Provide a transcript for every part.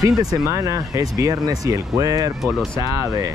Fin de semana es viernes y el cuerpo lo sabe.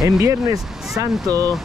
En Viernes Santo,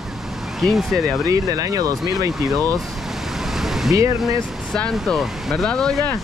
15 de abril del año 2022. Viernes Santo, ¿verdad, oiga?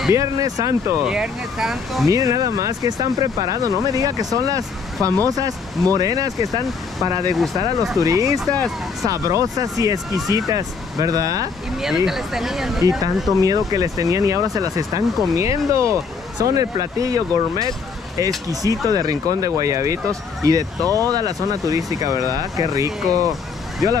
Viernes Santo. Viernes Santo. Miren nada más que están preparados. No me diga que son las famosas morenas que están para degustar a los turistas. Sabrosas y exquisitas, ¿verdad? Y miedo que les tenían. Y tanto miedo que les tenían y ahora se las están comiendo. Son el platillo gourmet exquisito de Rincón de Guayabitos y de toda la zona turística, ¿verdad? Qué rico. Dios la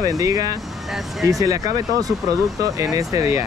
bendiga Gracias. y se le acabe todo su producto en este día.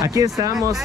Aquí estamos.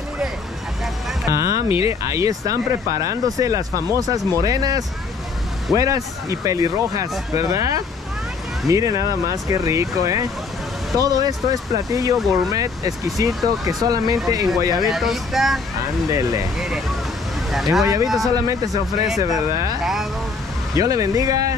Ah, mire, ahí están preparándose las famosas morenas, güeras y pelirrojas, ¿verdad? Mire nada más qué rico, ¿eh? Todo esto es platillo gourmet exquisito que solamente en Guayabitos... Ándele. En Guayabitos solamente se ofrece, ¿verdad? Dios le bendiga.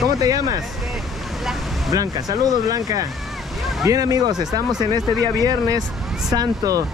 ¿Cómo te llamas? Blanca. Saludos, Blanca. Bien, amigos, estamos en este día viernes santo.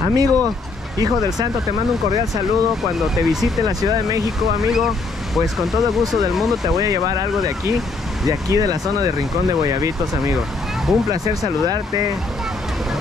Amigo, hijo del santo, te mando un cordial saludo cuando te visite la Ciudad de México, amigo. Pues con todo gusto del mundo te voy a llevar algo de aquí, de aquí de la zona de Rincón de Guayabitos, amigo. Un placer saludarte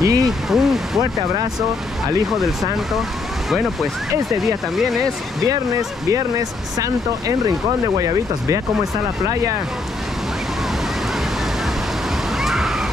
y un fuerte abrazo al hijo del santo. Bueno, pues este día también es viernes, viernes santo en Rincón de Guayabitos. Vea cómo está la playa.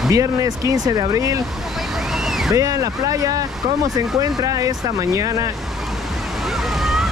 Viernes 15 de abril. Vean la playa, cómo se encuentra esta mañana.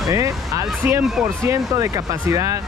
¿eh? Al 100% de capacidad.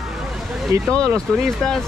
Y todos los turistas,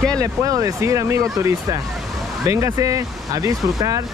¿qué le puedo decir, amigo turista? Véngase a disfrutar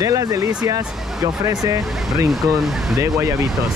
de las delicias que ofrece Rincón de Guayabitos.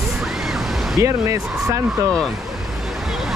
Viernes Santo.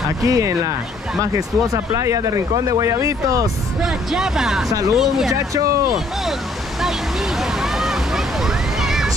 Aquí en la majestuosa playa de Rincón de Guayabitos. Piña, muchacho.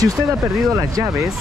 Si usted ha perdido las llaves,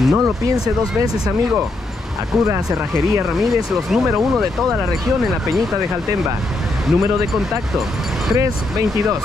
no lo piense dos veces, amigo. Acuda a Cerrajería Ramírez, los número uno de toda la región en la Peñita de Jaltemba. Número de contacto 322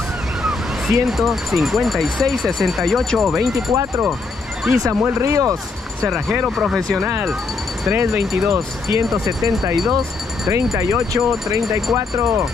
156 68 24. Y Samuel Ríos, cerrajero profesional 322 172 38 34.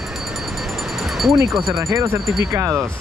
Únicos cerrajeros certificados.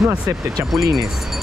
No acepte chapulines.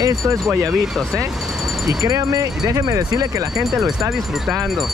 Esto es Guayabitos, ¿eh? Y créame, déjeme decirle que la gente lo está disfrutando.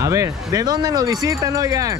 A ver, ¿de dónde nos visitan, oiga?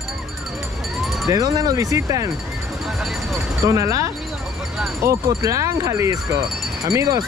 ¿De dónde nos visitan? ¿Tonalá? Ocotlán, Jalisco. Amigos,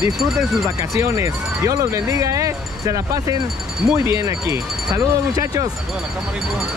disfruten sus vacaciones. Dios los bendiga, ¿eh? Se la pasen muy bien aquí. Saludos, muchachos.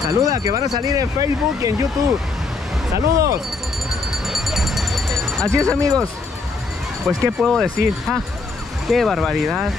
Saluda, que van a salir en Facebook y en YouTube. Saludos. Así es, amigos. Pues, ¿qué puedo decir? ¡Ja! ¡Qué barbaridad!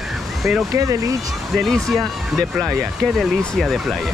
Pero qué deli- delicia de playa, qué delicia de playa.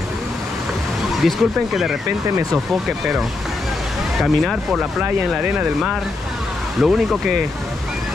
Disculpen que de repente me sofoque, pero caminar por la playa en la arena del mar, lo único que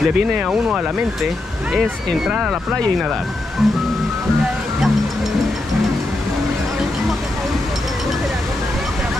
le viene a uno a la mente es entrar a la playa y nadar.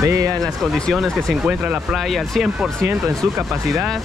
Vean las condiciones que se encuentra la playa al 100% en su capacidad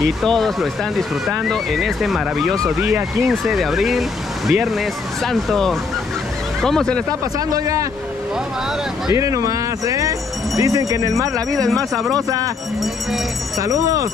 y todos lo están disfrutando en este maravilloso día 15 de abril, Viernes Santo. ¿Cómo se le está pasando, oiga? Miren nomás, ¿eh? Dicen que en el mar la vida es más sabrosa. Saludos.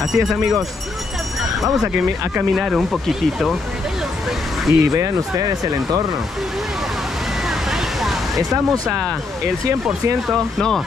Así es, amigos. Vamos a, a caminar un poquitito y vean ustedes el entorno. Estamos a el 100%, no,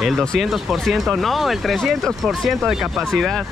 el 200%, no, el 300% de capacidad.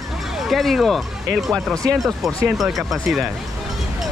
¿Qué digo? El 400% de capacidad.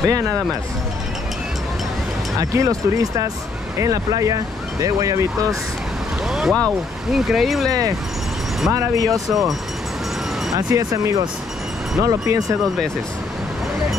Vean nada más. Aquí los turistas en la playa de Guayabitos. ¡Wow! Increíble. Maravilloso. Así es amigos. No lo piense dos veces.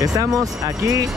Estamos aquí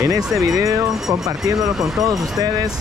en este video compartiéndolo con todos ustedes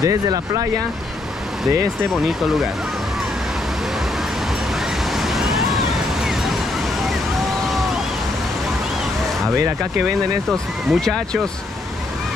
desde la playa de este bonito lugar. A ver acá que venden estos muchachos.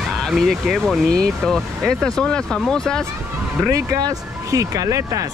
Ah, mire qué bonito. Estas son las famosas ricas jicaletas.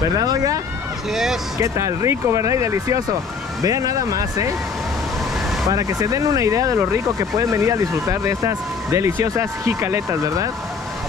¿Verdad, oiga? Así es. ¿Qué tal? Rico, ¿verdad? Y delicioso. Vean nada más, ¿eh? para que se den una idea de lo rico que pueden venir a disfrutar de estas deliciosas jicaletas, ¿verdad?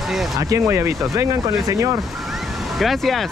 Así es. Aquí en Guayabitos. Vengan con el señor. Gracias.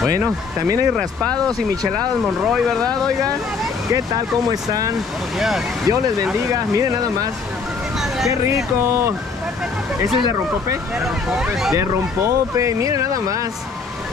Bueno, también hay raspados y micheladas Monroy, ¿verdad, oigan? ¿Qué tal? ¿Cómo están? Dios les bendiga. Miren nada más. ¡Qué rico! ¿Ese es de rompope? De rompope. Miren nada más.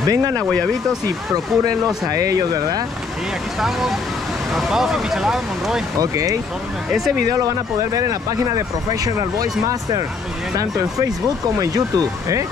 Vengan a Guayabitos y procúrenlos a ellos, ¿verdad? Sí, aquí estamos. Raspados y micheladas Monroy. Ok. Ese video lo van a poder ver en la página de Professional Voice Master, tanto en Facebook como en YouTube. ¿eh?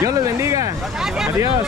Dios les bendiga. Adiós.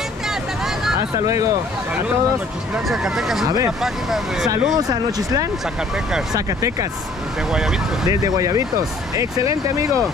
Hasta luego. A todos. Zacatecas. A es ver, la página de Saludos a Nochislán, Zacatecas, Zacatecas, de Guayabito. desde Guayabitos. Excelente, amigo.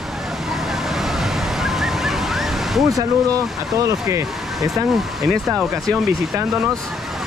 Un saludo a todos los que están en esta ocasión visitándonos.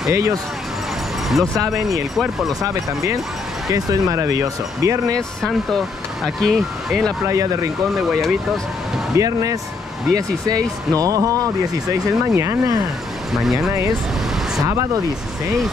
Ellos lo saben y el cuerpo lo sabe también que esto es maravilloso. Viernes Santo aquí en la playa de Rincón de Guayabitos. Viernes 16, no, 16 es mañana. Mañana es sábado 16.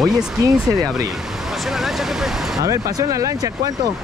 Hoy es 15 de abril. Pasó la lancha, jefe. A ver, pasó en la lancha, ¿cuánto?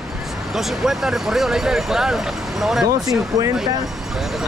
250 recorrido la isla del Coral. Una hora de paseo 250.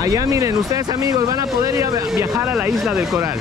Allá miren, ustedes amigos van a poder ir a viajar a la isla del Coral.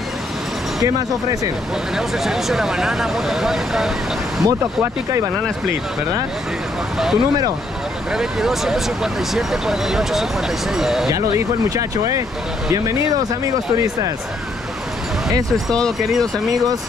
¿Qué más ofrecen? Pues tenemos el servicio de la banana, moto acuática. Moto acuática y banana split, ¿verdad? ¿Tu número? 322 157 4856. Ya lo dijo el muchacho, ¿eh? Bienvenidos amigos turistas. Eso es todo, queridos amigos.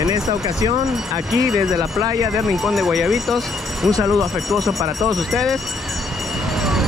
En esta ocasión, aquí desde la playa de Rincón de Guayabitos, un saludo afectuoso para todos ustedes.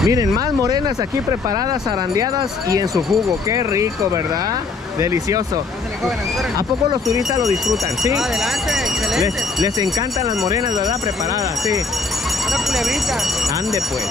Miren, más morenas aquí preparadas, zarandeadas y en su jugo. Qué rico, ¿verdad? Delicioso. ¿A poco los turistas lo disfrutan? Sí. Adelante, excelente. Les, les encantan las morenas, ¿verdad? Preparadas, sí. Una culebrita. Ande pues.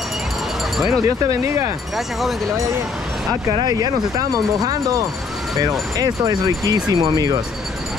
Bueno, Dios te bendiga. Gracias, joven, que le vaya bien. Ah, caray, ya nos estábamos mojando. Pero esto es riquísimo, amigos.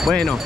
Bueno.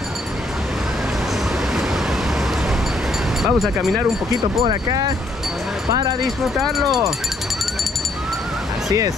Vamos a caminar un poquito por acá para disfrutarlo. Así es.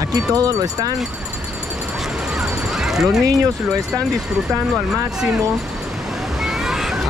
Aquí todos lo están. Los niños lo están disfrutando al máximo.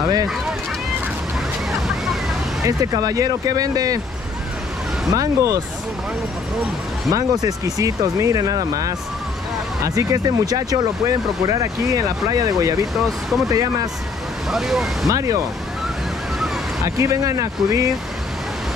A ver. Este caballero que vende mangos. Mangos exquisitos, miren nada más. Así que este muchacho lo pueden procurar aquí en la playa de Guayabitos. ¿Cómo te llamas? Mario. Mario. Aquí vengan a acudir,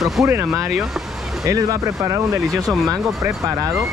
procuren a Mario. Él les va a preparar un delicioso mango preparado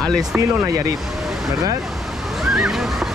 al estilo Nayarit, ¿verdad?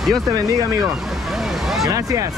Dios te bendiga, amigo. Gracias.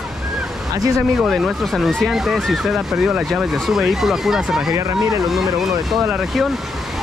Así es, amigo de nuestros anunciantes. Si usted ha perdido las llaves de su vehículo, acuda a Cerrajería Ramírez, los número uno de toda la región.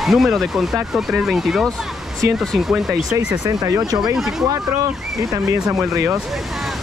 Número de contacto 322 156 68 24 y también Samuel Ríos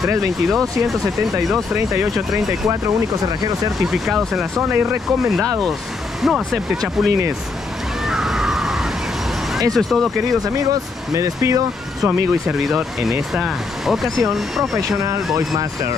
322 172 38 34 únicos cerrajeros certificados en la zona y recomendados. No acepte chapulines. Eso es todo, queridos amigos. Me despido, su amigo y servidor en esta ocasión, Professional Voice Master.